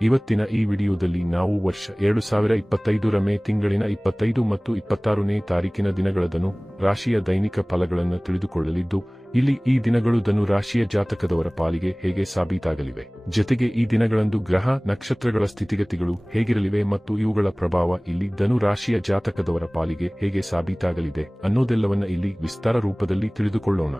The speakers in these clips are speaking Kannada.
ಇವತ್ತಿನ ಈ ವಿಡಿಯೋದಲ್ಲಿ ನಾವು ವರ್ಷ ಎರಡು ಸಾವಿರ ಇಪ್ಪತ್ತೈದರ ಮೇ ತಿಂಗಳಿನ ಇಪ್ಪತ್ತೈದು ಮತ್ತು ಇಪ್ಪತ್ತಾರನೇ ತಾರೀಕಿನ ದಿನಗಳದನು ರಾಶಿಯ ದೈನಿಕ ಫಲಗಳನ್ನು ತಿಳಿದುಕೊಳ್ಳಲಿದ್ದು, ಇಲ್ಲಿ ಈ ದಿನಗಳು ಧನು ರಾಶಿಯ ಜಾತಕದವರ ಪಾಲಿಗೆ ಹೇಗೆ ಸಾಬೀತಾಗಲಿವೆ. ಜೊತೆಗೆ ಈ ದಿನಗಳಂದು ಗ್ರಹ, ನಕ್ಷತ್ರಗಳ ಸ್ಥಿತಿಗತಿಗಳು ಹೇಗಿರಲಿವೆ ಮತ್ತು ಇವುಗಳ ಪ್ರಭಾವ ಇಲ್ಲಿ ಧನು ರಾಶಿಯ ಜಾತಕದವರ ಪಾಲಿಗೆ ಹೇಗೆ ಸಾಬೀತಾಗಲಿದೆ ಅನ್ನೋದೆಲ್ಲವನ್ನ ಇಲ್ಲಿ ವಿಸ್ತಾರ ರೂಪದಲ್ಲಿ ತಿಳಿದುಕೊಳ್ಳೋಣ.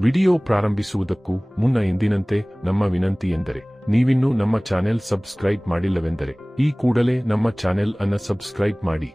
ವಿಡಿಯೋ ಪ್ರಾರಂಭಿಸುವುದಕ್ಕೂ ಮುನ್ನ ಎಂದಿನಂತೆ ನಮ್ಮ ವಿನಂತಿ ಎಂದರೆ ನೀವಿನ್ನೂ ನಮ್ಮ ಚಾನೆಲ್ ಸಬ್ಸ್ಕ್ರೈಬ್ ಮಾಡಿಲ್ಲವೆಂದರೆ, ಈ ಕೂಡಲೇ ನಮ್ಮ ಚಾನೆಲ್ ಅನ್ನ ಸಬ್ಸ್ಕ್ರೈಬ್ ಮಾಡಿ.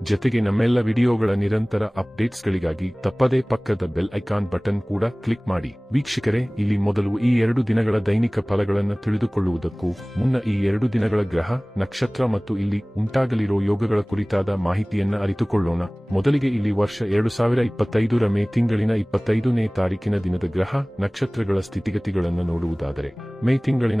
ಜೊತೆಗೆ ನಮ್ಮೆಲ್ಲ ವಿಡಿಯೋಗಳ ನಿರಂತರ ಅಪ್ಡೇಟ್ಸ್ಗಳಿಗಾಗಿ ತಪ್ಪದೇ ಪಕ್ಕದ ಬೆಲ್ ಐಕಾನ್ ಬಟನ್ ಕೂಡ ಕ್ಲಿಕ್ ಮಾಡಿ. ವೀಕ್ಷಕರೇ, ಇಲ್ಲಿ ಮೊದಲು ಈ ಎರಡು ದಿನಗಳ ದೈನಿಕ ಫಲಗಳನ್ನು ತಿಳಿದುಕೊಳ್ಳುವುದಕ್ಕೂ ಮುನ್ನ ಈ ಎರಡು ದಿನಗಳ ಗ್ರಹ, ನಕ್ಷತ್ರ ಮತ್ತು ಇಲ್ಲಿ ಉಂಟಾಗಲಿರೋ ಯೋಗಗಳ ಕುರಿತಾದ ಮಾಹಿತಿಯನ್ನ ಅರಿತುಕೊಳ್ಳೋಣ. ಮೊದಲಿಗೆ ಇಲ್ಲಿ ವರ್ಷ ಎರಡು ಸಾವಿರ ಇಪ್ಪತ್ತೈದರ ಮೇ ತಿಂಗಳಿನ ಇಪ್ಪತ್ತೈದನೇ ತಾರೀಕಿನ ದಿನದ ಗ್ರಹ, ನಕ್ಷತ್ರಗಳ ಸ್ಥಿತಿಗತಿಗಳನ್ನು ನೋಡುವುದಾದರೆ ಮೇ ತಿಂಗಳಿನ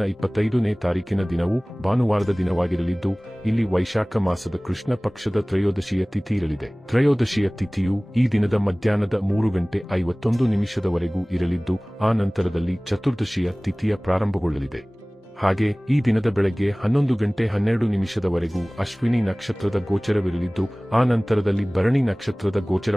ಇಪ್ಪತ್ತೈದನೇ ತಾರೀಕಿನ ದಿನವು ಭಾನುವಾರದ ದಿನವಾಗಿರಲಿದ್ದು, ಇಲ್ಲಿ ವೈಶಾಖ ಮಾಸದ ಕೃಷ್ಣ ಪಕ್ಷದ ತ್ರಯೋದಶಿಯ ತಿಥಿ ಇರಲಿದೆ. ತ್ರಯೋದಶಿಯ ತಿಥಿಯು ಈ ದಿನದ ಮಧ್ಯಾಹ್ನದ ಮೂರು ಗಂಟೆ ಐವತ್ತೊಂದು ನಿಮಿಷದವರೆಗೂ ಇರಲಿದ್ದು, ಆ ನಂತರದಲ್ಲಿ ಚತುರ್ದಶಿಯ ತಿಥಿಯ ಪ್ರಾರಂಭಗೊಳ್ಳಲಿದೆ. ಹಾಗೆ ಈ ದಿನದ ಬೆಳಗ್ಗೆ ಹನ್ನೊಂದು ಗಂಟೆ ಹನ್ನೆರಡು ನಿಮಿಷದವರೆಗೂ ಅಶ್ವಿನಿ ನಕ್ಷತ್ರದ ಗೋಚರವಿರಲಿದ್ದು, ಆ ನಂತರದಲ್ಲಿ ಭರಣಿ ನಕ್ಷತ್ರದ ಗೋಚರ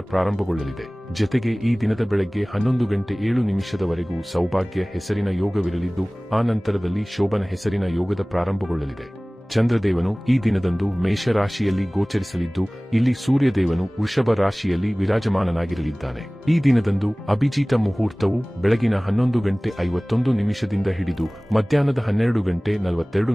ಪ್ರಾರಂಭಗೊಳ್ಳಲಿದೆ. ಜೊತೆಗೆ ಈ ದಿನದ ಬೆಳಗ್ಗೆ ಹನ್ನೊಂದು ಗಂಟೆ ಏಳು ನಿಮಿಷದವರೆಗೂ ಸೌಭಾಗ್ಯ ಹೆಸರಿನ ಯೋಗವಿರಲಿದ್ದು, ಆ ನಂತರದಲ್ಲಿ ಶೋಭನ ಹೆಸರಿನ ಯೋಗದ ಪ್ರಾರಂಭಗೊಳ್ಳಲಿದೆ. ಚಂದ್ರದೇವನು ಈ ದಿನದಂದು ಮೇಷರಾಶಿಯಲ್ಲಿ ಗೋಚರಿಸಲಿದ್ದು, ಇಲ್ಲಿ ಸೂರ್ಯದೇವನು ವೃಷಭ ರಾಶಿಯಲ್ಲಿ ವಿರಾಜಮಾನನಾಗಿರಲಿದ್ದಾನೆ. ಈ ದಿನದಂದು ಅಭಿಜಿತ ಮುಹೂರ್ತವು ಬೆಳಗಿನ ಹನ್ನೊಂದು ಗಂಟೆ ಐವತ್ತೊಂದು ನಿಮಿಷದಿಂದ ಹಿಡಿದು, ಮಧ್ಯಾಹ್ನದ ಹನ್ನೆರಡು ಗಂಟೆ ನಲವತ್ತೆರಡು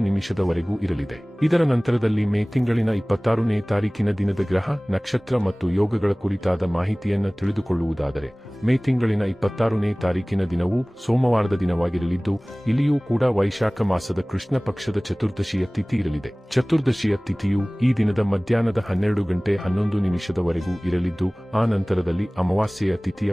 ನಿಮಿಷದವರೆಗೂ ಇರಲಿದೆ. ಇದರ ನಂತರದಲ್ಲಿ ಮೇ ತಿಂಗಳಿನ ಇಪ್ಪತ್ತಾರನೇ ತಾರೀಕಿನ ದಿನದ ಗ್ರಹ, ನಕ್ಷತ್ರ ಮತ್ತು ಯೋಗಗಳ ಕುರಿತಾದ ಮಾಹಿತಿಯನ್ನು ತಿಳಿದುಕೊಳ್ಳುವುದಾದರೆ, ಮೇ ತಿಂಗಳಿನ ಇಪ್ಪತ್ತಾರನೇ ತಾರೀಕಿನ ದಿನವು ಸೋಮವಾರದ ದಿನವಾಗಿರಲಿದ್ದು, ಇಲ್ಲಿಯೂ ಕೂಡ ವೈಶಾಖ ಮಾಸದ ಕೃಷ್ಣ ಪಕ್ಷದ ಚತುರ್ದಶಿಯ ತಿಥಿ ಇರಲಿದೆ. ಚತುರ್ದಶಿಯ ತಿಥಿಯು ಈ ದಿನದ ಮಧ್ಯಾಹ್ನದ ಹನ್ನೆರಡು ಗಂಟೆ ಹನ್ನೊಂದು ನಿಮಿಷದವರೆಗೂ ಇರಲಿದ್ದು, ಆ ನಂತರದಲ್ಲಿ ಅಮಾವಾಸ್ಯೆಯ ತಿಥಿಯ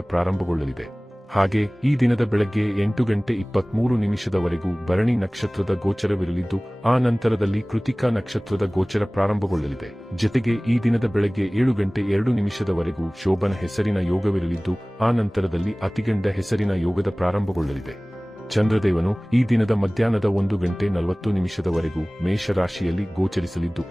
ಪ್ರಾರಂಭಗೊಳ್ಳಲಿದೆ. ಹಾಗೆ, ಈ ದಿನದ ಬೆಳಗ್ಗೆ ಎಂಟು ಗಂಟೆ ಇಪ್ಪತ್ಮೂರು ನಿಮಿಷದವರೆಗೂ ಭರಣಿ ನಕ್ಷತ್ರದ ಗೋಚರವಿರಲಿದ್ದು, ಆ ನಂತರದಲ್ಲಿ ಕೃತಿಕಾ ನಕ್ಷತ್ರದ ಗೋಚರ ಪ್ರಾರಂಭಗೊಳ್ಳಲಿದೆ. ಜತೆಗೆ ಈ ದಿನದ ಬೆಳಗ್ಗೆ ಏಳು ಗಂಟೆ ಎರಡು ನಿಮಿಷದವರೆಗೂ ಶೋಭನ ಹೆಸರಿನ ಯೋಗವಿರಲಿದ್ದು, ಆ ನಂತರದಲ್ಲಿ ಅತಿಗಂಡ ಹೆಸರಿನ ಯೋಗದ ಪ್ರಾರಂಭಗೊಳ್ಳಲಿದೆ. ಚಂದ್ರದೇವನು ಈ ದಿನದ ಮಧ್ಯಾಹ್ನದ ಒಂದು ಗಂಟೆ ನಲವತ್ತು ನಿಮಿಷದವರೆಗೂ ಮೇಷರಾಶಿಯಲ್ಲಿ ಗೋಚರಿಸಲಿದ್ದು,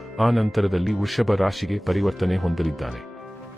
ಆ ನಂತರದಲ್ಲಿ ವೃಷಭ ರಾಶಿಗೆ ಪರಿವರ್ತನೆ ಹೊಂದಲಿದ್ದಾನೆ.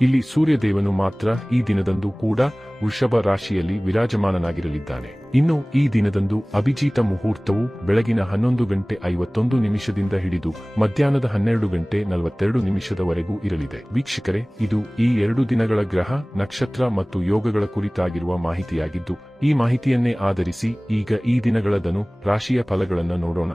ಇಲ್ಲಿ ಸೂರ್ಯದೇವನು ಮಾತ್ರ ಈ ದಿನದಂದು ಕೂಡ ವೃಷಭ ರಾಶಿಯಲ್ಲಿ ವಿರಾಜಮಾನನಾಗಿರಲಿದ್ದಾನೆ. ಇನ್ನು ಈ ದಿನದಂದು ಅಭಿಜಿತ ಮುಹೂರ್ತವು ಬೆಳಗಿನ ಹನ್ನೊಂದು ಗಂಟೆ ಐವತ್ತೊಂದು ನಿಮಿಷದಿಂದ ಹಿಡಿದು ಮಧ್ಯಾಹ್ನದ ಹನ್ನೆರಡು ಗಂಟೆ ನಲವತ್ತೆರಡು ನಿಮಿಷದವರೆಗೂ ಇರಲಿದೆ. ವೀಕ್ಷಕರೇ, ಇದು ಈ ಎರಡು ದಿನಗಳ ಗ್ರಹ, ನಕ್ಷತ್ರ ಮತ್ತು ಯೋಗಗಳ ಕುರಿತಾಗಿರುವ ಮಾಹಿತಿಯಾಗಿದ್ದು, ಈ ಮಾಹಿತಿಯನ್ನೇ ಆಧರಿಸಿ ಈಗ ಈ ದಿನಗಳ ಧನು ರಾಶಿಯ ಫಲಗಳನ್ನು ನೋಡೋಣ.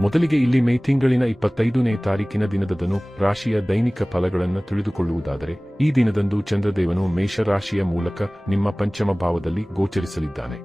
ಮೊದಲಿಗೆ ಇಲ್ಲಿ ಮೇ ತಿಂಗಳಿನ ಇಪ್ಪತ್ತೈದನೇ ತಾರೀಕಿನ ದಿನದ ಧನು ರಾಶಿಯ ದೈನಿಕ ಫಲಗಳನ್ನು ತಿಳಿದುಕೊಳ್ಳುವುದಾದರೆ, ಈ ದಿನದಂದು ಚಂದ್ರದೇವನು ಮೇಷರಾಶಿಯ ಮೂಲಕ ನಿಮ್ಮ ಪಂಚಮ ಭಾವದಲ್ಲಿ ಗೋಚರಿಸಲಿದ್ದಾನೆ.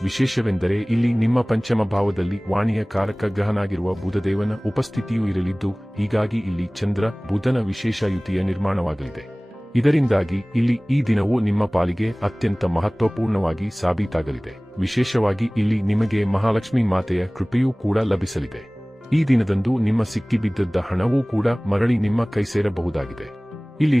ವಿಶೇಷವೆಂದರೆ ಇಲ್ಲಿ ನಿಮ್ಮ ಪಂಚಮ ಭಾವದಲ್ಲಿ ವಾಣಿಯ ಕಾರಕ ಗ್ರಹನಾಗಿರುವ ಬುಧದೇವನ ಉಪಸ್ಥಿತಿಯೂ ಇರಲಿದ್ದು, ಹೀಗಾಗಿ ಇಲ್ಲಿ ಚಂದ್ರ, ಬುಧನ ವಿಶೇಷ ಯುತಿಯ ನಿರ್ಮಾಣವಾಗಲಿದೆ. ಇದರಿಂದಾಗಿ ಇಲ್ಲಿ ಈ ದಿನವು ನಿಮ್ಮ ಪಾಲಿಗೆ ಅತ್ಯಂತ ಮಹತ್ವಪೂರ್ಣವಾಗಿ ಸಾಬೀತಾಗಲಿದೆ. ವಿಶೇಷವಾಗಿ ಇಲ್ಲಿ ನಿಮಗೆ ಮಹಾಲಕ್ಷ್ಮಿ ಮಾತೆಯ ಕೃಪೆಯೂ ಕೂಡ ಲಭಿಸಲಿದೆ. ಈ ದಿನದಂದು ನಿಮ್ಮ ಸಿಕ್ಕಿಬಿದ್ದದ್ದ ಹಣವೂ ಕೂಡ ಮರಳಿ ನಿಮ್ಮ ಕೈ ಸೇರಬಹುದಾಗಿದೆ ಇಲ್ಲಿ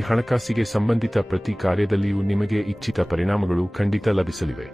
ಹಣಕಾಸಿಗೆ ಸಂಬಂಧಿತ ಪ್ರತಿ ಕಾರ್ಯದಲ್ಲಿಯೂ ನಿಮಗೆ ಇಚ್ಛಿತ ಪರಿಣಾಮಗಳು ಖಂಡಿತ ಲಭಿಸಲಿವೆ.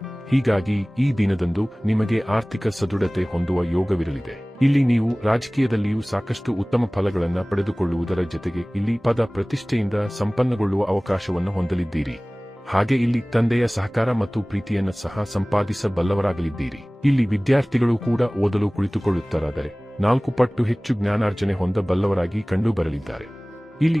ಹೀಗಾಗಿ ಈ ದಿನದಂದು ನಿಮಗೆ ಆರ್ಥಿಕ ಸದೃಢತೆ ಹೊಂದುವ ಯೋಗವಿರಲಿದೆ. ಇಲ್ಲಿ ನೀವು ರಾಜಕೀಯದಲ್ಲಿಯೂ ಸಾಕಷ್ಟು ಉತ್ತಮ ಫಲಗಳನ್ನು ಪಡೆದುಕೊಳ್ಳುವುದರ ಜೊತೆಗೆ ಇಲ್ಲಿ ಪದ ಪ್ರತಿಷ್ಠೆಯಿಂದ ಸಂಪನ್ನಗೊಳ್ಳುವ ಅವಕಾಶವನ್ನು ಹೊಂದಲಿದ್ದೀರಿ. ಹಾಗೆ ಇಲ್ಲಿ ತಂದೆಯ ಸಹಕಾರ ಮತ್ತು ಪ್ರೀತಿಯನ್ನು ಸಹ ಸಂಪಾದಿಸಬಲ್ಲವರಾಗಲಿದ್ದೀರಿ. ಇಲ್ಲಿ ವಿದ್ಯಾರ್ಥಿಗಳು ಕೂಡ ಓದಲು ಕುಳಿತುಕೊಳ್ಳುತ್ತಾರಾದರೆ ನಾಲ್ಕು ಪಟ್ಟು ಹೆಚ್ಚು ಜ್ಞಾನಾರ್ಜನೆ ಹೊಂದಬಲ್ಲವರಾಗಿ ಕಂಡುಬರಲಿದ್ದಾರೆ. ಇಲ್ಲಿ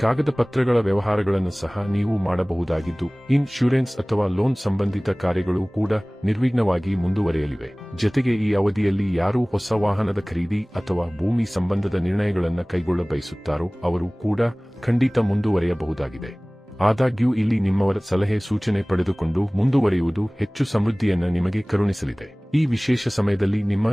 ಕಾಗದ ಪತ್ರಗಳ ವ್ಯವಹಾರಗಳನ್ನು ಸಹ ನೀವು ಮಾಡಬಹುದಾಗಿದ್ದು ಇನ್ಶೂರೆನ್ಸ್ ಅಥವಾ ಲೋನ್ ಸಂಬಂಧಿತ ಕಾರ್ಯಗಳು ಕೂಡ ನಿರ್ವಿಘ್ನವಾಗಿ ಮುಂದುವರೆಯಲಿವೆ. ಜತೆಗೆ ಈ ಅವಧಿಯಲ್ಲಿ ಯಾರು ಹೊಸ ವಾಹನದ ಖರೀದಿ ಅಥವಾ ಭೂಮಿ ಸಂಬಂಧದ ನಿರ್ಣಯಗಳನ್ನು ಕೈಗೊಳ್ಳ ಬಯಸುತ್ತಾರೋ ಅವರು ಕೂಡ ಖಂಡಿತ ಮುಂದುವರೆಯಬಹುದಾಗಿದೆ. ಆದಾಗ್ಯೂ ಇಲ್ಲಿ ನಿಮ್ಮವರ ಸಲಹೆ ಸೂಚನೆ ಪಡೆದುಕೊಂಡು ಮುಂದುವರಿಯುವುದು ಹೆಚ್ಚು ಸಮೃದ್ಧಿಯನ್ನು ನಿಮಗೆ ಕರುಣಿಸಲಿದೆ. ಈ ವಿಶೇಷ ಸಮಯದಲ್ಲಿ ನಿಮ್ಮ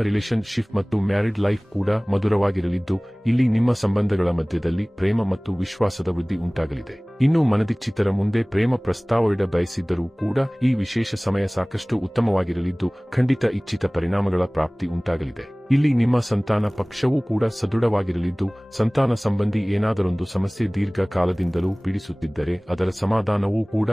ರಿಲೇಶನ್ಶಿಪ್ ಮತ್ತು ಮ್ಯಾರಿಡ್ ಲೈಫ್ ಕೂಡ ಮಧುರವಾಗಿರಲಿದ್ದು, ಇಲ್ಲಿ ನಿಮ್ಮ ಸಂಬಂಧಗಳ ಮಧ್ಯದಲ್ಲಿ ಪ್ರೇಮ ಮತ್ತು ವಿಶ್ವಾಸದ ವೃದ್ಧಿ ಉಂಟಾಗಲಿದೆ. ಇನ್ನು ಮನದಿಚ್ಚಿತರ ಮುಂದೆ ಪ್ರೇಮ ಪ್ರಸ್ತಾವವಿಡ ಬಯಸಿದ್ದರೂ ಕೂಡ ಈ ವಿಶೇಷ ಸಮಯ ಸಾಕಷ್ಟು ಉತ್ತಮವಾಗಿರಲಿದ್ದು, ಖಂಡಿತ ಇಚ್ಛಿತ ಪರಿಣಾಮಗಳ ಪ್ರಾಪ್ತಿ ಉಂಟಾಗಲಿದೆ. ಇಲ್ಲಿ ನಿಮ್ಮ ಸಂತಾನ ಪಕ್ಷವೂ ಕೂಡ ಸದೃಢವಾಗಿರಲಿದ್ದು, ಸಂತಾನ ಸಂಬಂಧಿ ಏನಾದರೊಂದು ಸಮಸ್ಯೆ ದೀರ್ಘಕಾಲದಿಂದಲೂ ಪೀಡಿಸುತ್ತಿದ್ದರೆ ಅದರ ಸಮಾಧಾನವೂ ಕೂಡ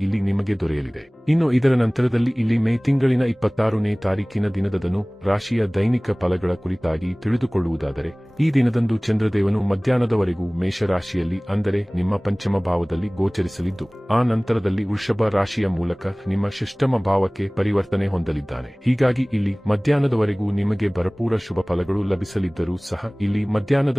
ಇಲ್ಲಿ ನಿಮಗೆ ದೊರೆಯಲಿದೆ. ಇನ್ನು ಇದರ ನಂತರದಲ್ಲಿ ಇಲ್ಲಿ ಮೇ ತಿಂಗಳಿನ ಇಪ್ಪತ್ತಾರನೇ ತಾರೀಕಿನ ದಿನದದನು ರಾಶಿಯ ದೈನಿಕ ಫಲಗಳ ಕುರಿತಾಗಿ ತಿಳಿದುಕೊಳ್ಳುವುದಾದರೆ, ಈ ದಿನದಂದು ಚಂದ್ರದೇವನು ಮಧ್ಯಾಹ್ನದವರೆಗೂ ಮೇಷರಾಶಿಯಲ್ಲಿ ಅಂದರೆ ನಿಮ್ಮ ಪಂಚಮ ಭಾವದಲ್ಲಿ ಗೋಚರಿಸಲಿದ್ದು, ಆ ನಂತರದಲ್ಲಿ ವೃಷಭ ರಾಶಿಯ ಮೂಲಕ ನಿಮ್ಮ ಶಿಷ್ಟಮ ಭಾವಕ್ಕೆ ಪರಿವರ್ತನೆ ಹೊಂದಲಿದ್ದಾನೆ. ಹೀಗಾಗಿ ಇಲ್ಲಿ ಮಧ್ಯಾಹ್ನದವರೆಗೂ ನಿಮಗೆ ಭರಪೂರ ಶುಭ ಫಲಗಳು ಲಭಿಸಲಿದ್ದರೂ ಸಹ ಇಲ್ಲಿ ಮಧ್ಯಾಹ್ನದ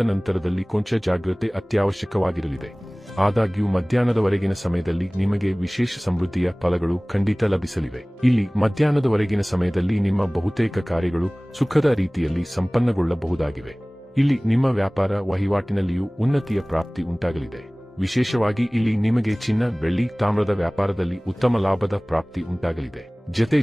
ನಂತರದಲ್ಲಿ ಕೊಂಚ ಜಾಗ್ರತೆ ಅತ್ಯವಶ್ಯಕವಾಗಿರಲಿದೆ. ಆದಾಗ್ಯೂ ಮಧ್ಯಾಹ್ನದವರೆಗಿನ ಸಮಯದಲ್ಲಿ ನಿಮಗೆ ವಿಶೇಷ ಸಮೃದ್ಧಿಯ ಫಲಗಳು ಖಂಡಿತ ಲಭಿಸಲಿವೆ. ಇಲ್ಲಿ ಮಧ್ಯಾಹ್ನದವರೆಗಿನ ಸಮಯದಲ್ಲಿ ನಿಮ್ಮ ಬಹುತೇಕ ಕಾರ್ಯಗಳು ಸುಖದ ರೀತಿಯಲ್ಲಿ ಸಂಪನ್ನಗೊಳ್ಳಬಹುದಾಗಿವೆ. ಇಲ್ಲಿ ನಿಮ್ಮ ವ್ಯಾಪಾರ ವಹಿವಾಟಿನಲ್ಲಿಯೂ ಉನ್ನತಿಯ ಪ್ರಾಪ್ತಿ ಉಂಟಾಗಲಿದೆ. ವಿಶೇಷವಾಗಿ ಇಲ್ಲಿ ನಿಮಗೆ ಚಿನ್ನ, ಬೆಳ್ಳಿ, ತಾಮ್ರದ ವ್ಯಾಪಾರದಲ್ಲಿ ಉತ್ತಮ ಲಾಭದ ಪ್ರಾಪ್ತಿ ಉಂಟಾಗಲಿದೆ. ಜತೆ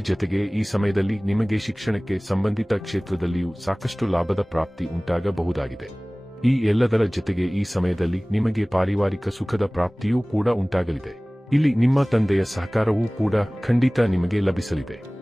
ಜತೆಗೆ ಈ ಸಮಯದಲ್ಲಿ ನಿಮಗೆ ಶಿಕ್ಷಣಕ್ಕೆ ಸಂಬಂಧಿತ ಕ್ಷೇತ್ರದಲ್ಲಿಯೂ ಸಾಕಷ್ಟು ಲಾಭದ ಪ್ರಾಪ್ತಿ ಉಂಟಾಗಬಹುದಾಗಿದೆ. ಈ ಎಲ್ಲದರ ಜೊತೆಗೆ ಈ ಸಮಯದಲ್ಲಿ ನಿಮಗೆ ಪಾರಿವಾರಿಕ ಸುಖದ ಪ್ರಾಪ್ತಿಯೂ ಕೂಡ ಉಂಟಾಗಲಿದೆ. ಇಲ್ಲಿ ನಿಮ್ಮ ತಂದೆಯ ಸಹಕಾರವೂ ಕೂಡ ಖಂಡಿತ ನಿಮಗೆ ಲಭಿಸಲಿದೆ.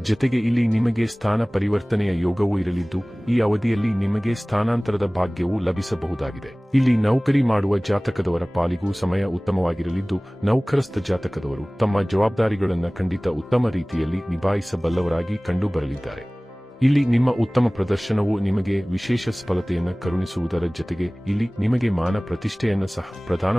ಜತೆಗೆ ಇಲ್ಲಿ ನಿಮಗೆ ಸ್ಥಾನ ಪರಿವರ್ತನೆಯ ಯೋಗವೂ ಇರಲಿದ್ದು, ಈ ಅವಧಿಯಲ್ಲಿ ನಿಮಗೆ ಸ್ಥಾನಾಂತರದ ಭಾಗ್ಯವೂ ಲಭಿಸಬಹುದಾಗಿದೆ. ಇಲ್ಲಿ ನೌಕರಿ ಮಾಡುವ ಜಾತಕದವರ ಪಾಲಿಗೂ ಸಮಯ ಉತ್ತಮವಾಗಿರಲಿದ್ದು, ನೌಕರಸ್ಥ ಜಾತಕದವರು ತಮ್ಮ ಜವಾಬ್ದಾರಿಗಳನ್ನು ಖಂಡಿತ ಉತ್ತಮ ರೀತಿಯಲ್ಲಿ ನಿಭಾಯಿಸಬಲ್ಲವರಾಗಿ ಕಂಡುಬರಲಿದ್ದಾರೆ. ಇಲ್ಲಿ ನಿಮ್ಮ ಉತ್ತಮ ಪ್ರದರ್ಶನವು ನಿಮಗೆ ವಿಶೇಷ ಸ್ಫಲತೆಯನ್ನು ಕರುಣಿಸುವುದರ ಜೊತೆಗೆ ಇಲ್ಲಿ ನಿಮಗೆ ಮಾನ ಪ್ರತಿಷ್ಠೆಯನ್ನು ಸಹ ಪ್ರದಾನ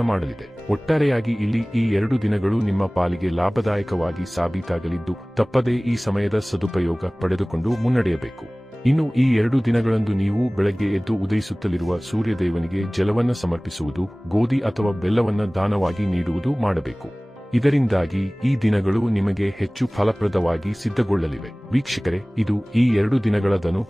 ಮಾಡಲಿದೆ. ಒಟ್ಟಾರೆಯಾಗಿ ಇಲ್ಲಿ ಈ ಎರಡು ದಿನಗಳು ನಿಮ್ಮ ಪಾಲಿಗೆ ಲಾಭದಾಯಕವಾಗಿ ಸಾಬೀತಾಗಲಿದ್ದು, ತಪ್ಪದೇ ಈ ಸಮಯದ ಸದುಪಯೋಗ ಪಡೆದುಕೊಂಡು ಮುನ್ನಡೆಯಬೇಕು. ಇನ್ನು ಈ ಎರಡು ದಿನಗಳಂದು ನೀವು ಬೆಳಗ್ಗೆ ಎದ್ದು ಉದಯಿಸುತ್ತಲಿರುವ ಸೂರ್ಯದೇವನಿಗೆ ಜಲವನ್ನ ಸಮರ್ಪಿಸುವುದು, ಗೋಧಿ ಅಥವಾ ಬೆಲ್ಲವನ್ನ ದಾನವಾಗಿ ನೀಡುವುದು ಮಾಡಬೇಕು. ಇದರಿಂದಾಗಿ ಈ ದಿನಗಳು ನಿಮಗೆ ಹೆಚ್ಚು ಫಲಪ್ರದವಾಗಿ ಸಿದ್ಧಗೊಳ್ಳಲಿವೆ. ವೀಕ್ಷಕರೇ, ಇದು ಈ ಎರಡು ದಿನಗಳದನು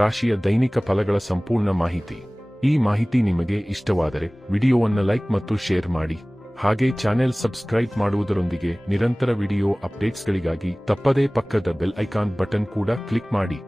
ರಾಶಿಯ ದೈನಿಕ ಫಲಗಳ ಸಂಪೂರ್ಣ ಮಾಹಿತಿ. ಈ ಮಾಹಿತಿ ನಿಮಗೆ ಇಷ್ಟವಾದರೆ ವಿಡಿಯೋವನ್ನು ಲೈಕ್ ಮತ್ತು ಶೇರ್ ಮಾಡಿ. ಹಾಗೆ ಚಾನೆಲ್ ಸಬ್ಸ್ಕ್ರೈಬ್ ಮಾಡುವುದರೊಂದಿಗೆ ನಿರಂತರ ವಿಡಿಯೋ ಅಪ್ಡೇಟ್ಸ್ಗಳಿಗಾಗಿ ತಪ್ಪದೇ ಪಕ್ಕದ ಬೆಲ್ ಐಕಾನ್ ಬಟನ್ ಕೂಡ ಕ್ಲಿಕ್ ಮಾಡಿ.